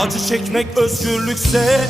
Acı çekmek özgürlükse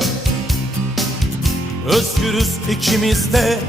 Özgürüz ikimiz de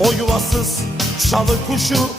O yuvasız çalı kuşu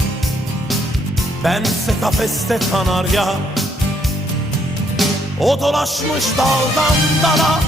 Bense kafeste kanarya O dolaşmış daldan dala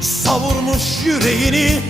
Savurmuş yüreğini.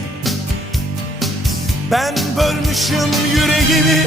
Ben bölmüşüm yüreğimi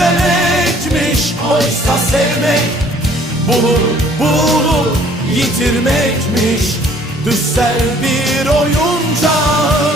Özlemekmiş oysa sevmek Bulup bulup yitirmekmiş. Düşsel bir oyuncağı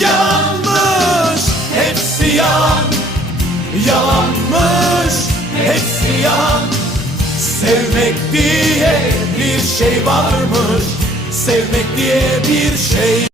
Yalanmış hepsi yalan Yalanmış hepsi yalan Sevmek diye bir şey varmış Sevmek diye bir şey